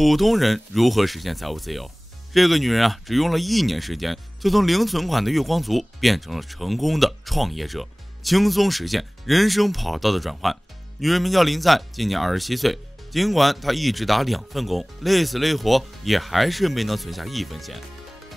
普通人如何实现财务自由？这个女人啊，只用了一年时间，就从零存款的月光族变成了成功的创业者，轻松实现人生跑道的转换。女人名叫林赛，今年二十七岁。尽管她一直打两份工，累死累活，也还是没能存下一分钱。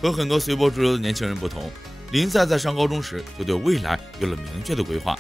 和很多随波逐流的年轻人不同，林赛在上高中时就对未来有了明确的规划。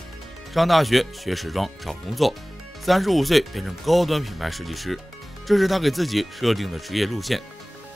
上大学学时装，找工作，三十五岁变成高端品牌设计师，这是他给自己设定的职业路线。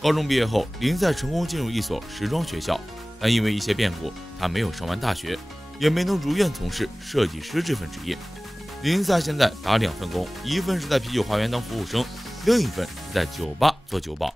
高中毕业后，林赛成功进入一所时装学校，但因为一些变故，他没有上完大学，也没能如愿从事设计师这份职业。林赛现在打两份工，一份是在啤酒花园当服务生，另一份是在酒吧做酒保。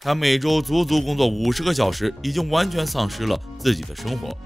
他每周足足工作五十个小时，已经完全丧失了自己的生活。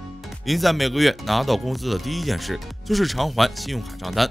林赛每个月拿到工资的第一件事就是偿还信用卡账单，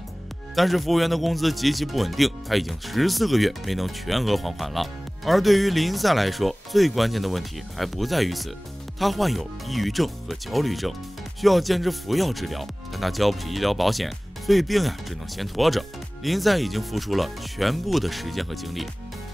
但是服务员的工资极其不稳定，他已经十四个月没能全额还款了。而对于林赛来说，最关键的问题还不在于此，他患有抑郁症和焦虑症，需要兼职服药治疗，但他交不起医疗保险，所以病呀只能先拖着。林赛已经付出了全部的时间和精力。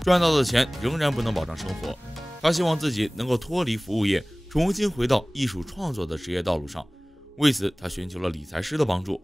赚到的钱仍然不能保障生活，他希望自己能够脱离服务业，重新回到艺术创作的职业道路上。为此，他寻求了理财师的帮助。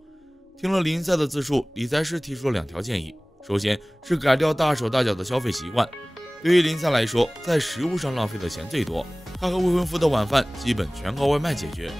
听了林赛的自述，理财师提出了两条建议：首先是改掉大手大脚的消费习惯。对于林赛来说，在食物上浪费的钱最多，他和未婚夫的晚饭基本全靠外卖解决。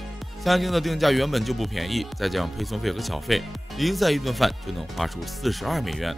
餐厅的定价原本就不便宜，再加上配送费和小费，林赛一顿饭就能花出四十二美元。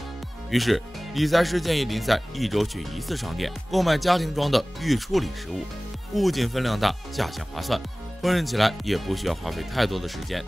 于是，理财师建议林赛一周去一次商店购买家庭装的预处理食物，不仅分量大，价钱划算，烹饪起来也不需要花费太多的时间。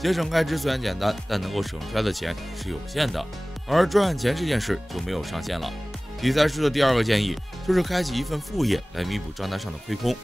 节省开支虽然简单，但能够省出来的钱是有限的，而赚钱这件事就没有上限了。理财师的第二个建议就是开启一份副业来弥补账单上的亏空。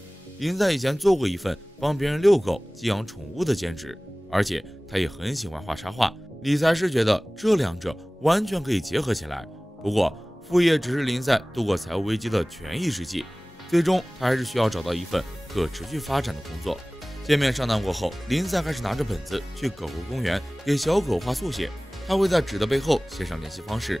林在以前做过一份帮别人遛狗、寄养宠物的兼职，而且他也很喜欢画插画。理财师觉得这两者完全可以结合起来，不过副业只是林在度过财务危机的权宜之计，最终他还是需要找到一份可持续发展的工作。见面上当过后，林赛开始拿着本子去狗狗公园给小狗画速写，他会在纸的背后写上联系方式，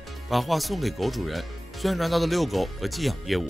把画送给狗主人，宣传他的遛狗和寄养业务。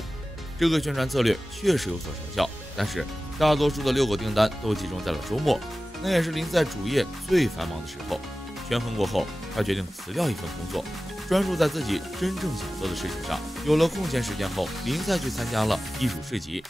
这个宣传策略确实有所成效，但是大多数的遛狗订单都集中在了周末，那也是林赛主业最繁忙的时候。权衡过后，他决定辞掉一份工作，专注在自己真正想做的事情上。有了空闲时间后，林赛去参加了艺术市集。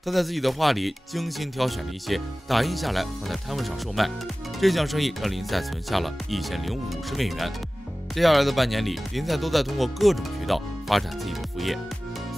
他在自己的画里精心挑选了一些，打印下来放在摊位上售卖。这项生意让林赛存下了一千零五十美元。接下来的半年里，林赛都在通过各种渠道发展自己的副业。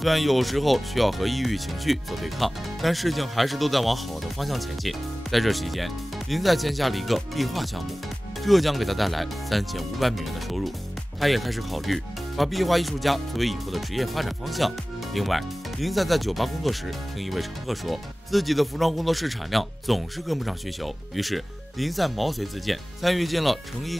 虽然有时候需要和抑郁情绪做对抗，但事情还是都在往好的方向前进。在这期间，林赛签下了一个壁画项目。这将给他带来三千五百美元的收入，他也开始考虑把壁画艺术家作为以后的职业发展方向。另外，林赛在酒吧工作时，听一位常客说自己的服装工作室产量总是跟不上需求，于是林赛毛遂自荐，参与进了成衣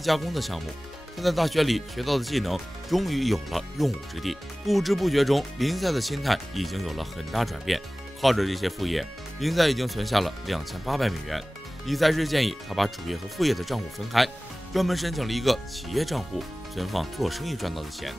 加工的项目。他在大学里学到的技能终于有了用武之地，不知不觉中，林赛的心态已经有了很大转变。靠着这些副业，林赛已经存下了两千八百美元。理财师建议他把主业和副业的账户分开，专门申请了一个企业账户，存放做生意赚到的钱。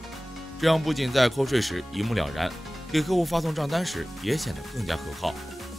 这样不仅在扣税时一目了然，给客户发送账单时也显得更加可靠。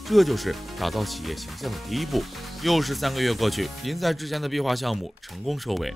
这就是打造企业形象的第一步。又是三个月过去，林赛之前的壁画项目成功收尾，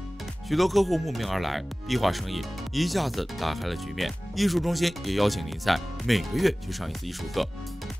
许多客户慕名而来，壁画生意一下子打开了局面。艺术中心也邀请林赛每个月去上一次艺术课，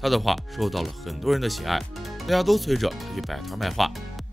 他的画受到了很多人的喜爱。大家都催着他去摆摊卖画。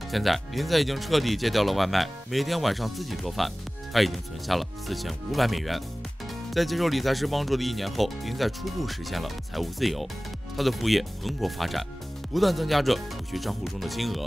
现在林赛已经彻底戒掉了外卖，每天晚上自己做饭。他已经存下了四千五百美元。在接受理财师帮助的一年后，林在初步实现了财务自由。他的副业蓬勃发展，不断增加着储蓄账户中的金额。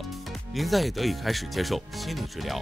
林在也得以开始接受心理治疗。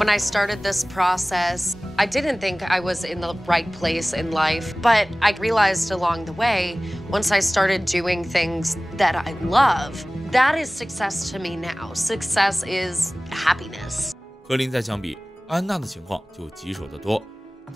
When I started this process, I didn't think I was in the right place in life, but I realized along the way, once I started doing things that I love, that is success to me now. Success is happiness. 和林在相比，安娜的情况就棘手得多。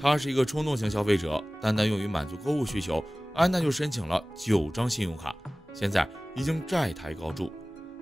她是一个冲动型消费者，单单用于满足购物需求，安娜就申请了九张信用卡，现在已经债台高筑。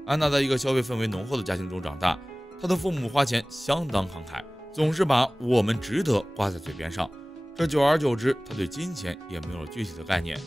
安娜在一个消费氛围浓厚的家庭中长大，她的父母花钱相当慷慨，总是把“我们值得”挂在嘴边上。这久而久之，他对金钱也没有了具体的概念。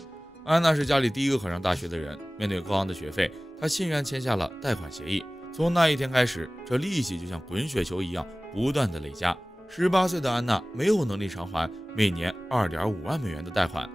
安娜是家里第一个考上大学的人，面对高昂的学费，她欣然签下了贷款协议。从那一天开始，这利息就像滚雪球一样不断的累加。十八岁的安娜没有能力偿还每年二点五万美元的贷款，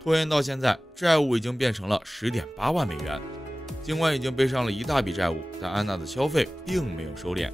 拖延到现在，债务已经变成了十点八万美元。尽管已经背上了一大笔债务，但安娜的消费并没有收敛。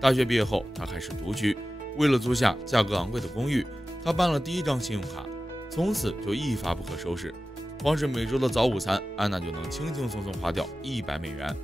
大学毕业后，她开始独居，为了租下价格昂贵的公寓。她办了第一张信用卡，从此就一发不可收拾。光是每周的早午餐，安娜就能轻轻松松花掉一百美元。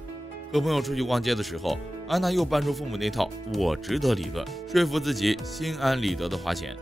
和朋友出去逛街的时候，安娜又搬出父母那套“我值得”理论，说服自己心安理得的花钱。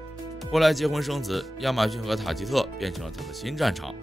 后来结婚生子，亚马逊和塔吉特变成了她的新战场。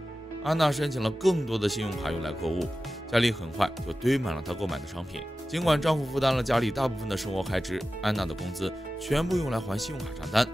安娜申请了更多的信用卡用来购物，家里很快就堆满了她购买的商品。尽管丈夫负担了家里大部分的生活开支，安娜的工资全部用来还信用卡账单。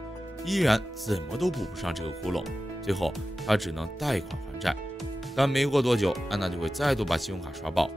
依然怎么都补不上这个窟窿，最后她只能贷款还债。但没过多久，安娜就会再度把信用卡刷爆。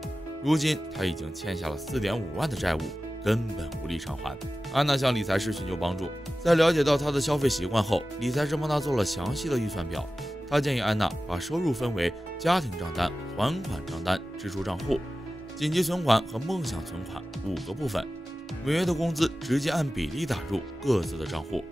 如今他已经欠下了四点五万的债务，根本无力偿还。安娜向理财师寻求帮助，在了解到他的消费习惯后，理财师帮他做了详细的预算表。他建议安娜把收入分为家庭账单、还款账单、支出账户、紧急存款和梦想存款五个部分，每月的工资直接按比例打入各自的账户。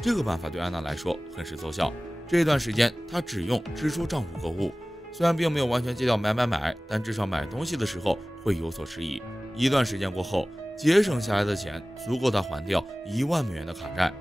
这个办法对安娜来说很是奏效。这段时间，她只用支出账户购物，虽然并没有完全戒掉买买买，但至少买东西的时候会有所迟疑。一段时间过后，节省下来的钱足够她还掉一万美元的卡债。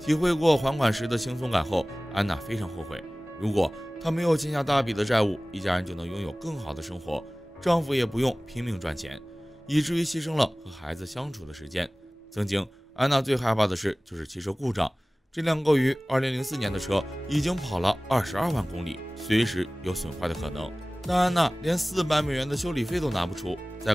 体会过还款时的轻松感后，安娜非常后悔。如果她没有欠下大笔的债务，一家人就能拥有更好的生活，丈夫也不用拼命赚钱，以至于牺牲了和孩子相处的时间。曾经，安娜最害怕的事就是汽车故障。这辆购于2004年的车已经跑了22万公里，随时有损坏的可能。但安娜连400美元的修理费都拿不出。在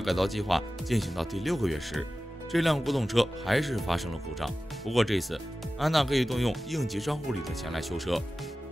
改造计划进行到第六个月时，这辆古董车还是发生了故障。不过这次，安娜可以动用应急账户里的钱来修车，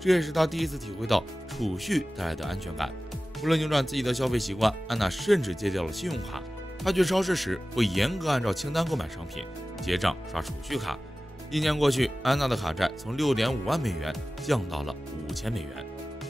这也是她第一次体会到储蓄带来的安全感。为了扭转自己的消费习惯，安娜甚至戒掉了信用卡。她去超市时会严格按照清单购买商品，结账刷储蓄卡。一年过去，安娜的卡债从六点五万美元降到了五千美元，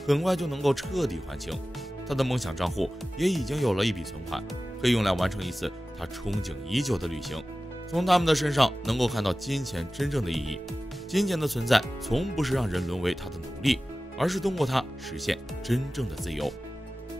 很快就能够彻底还清。她的梦想账户也已经有了一笔存款，可以用来完成一次她憧憬已久的旅行。从他们的身上能够看到金钱真正的意义。金钱的存在从不是让人沦为他的奴隶，而是通过它实现真正的自由。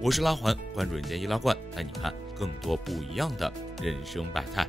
我是拉环，关注人间易拉罐，带你看更多不一样的人生百态。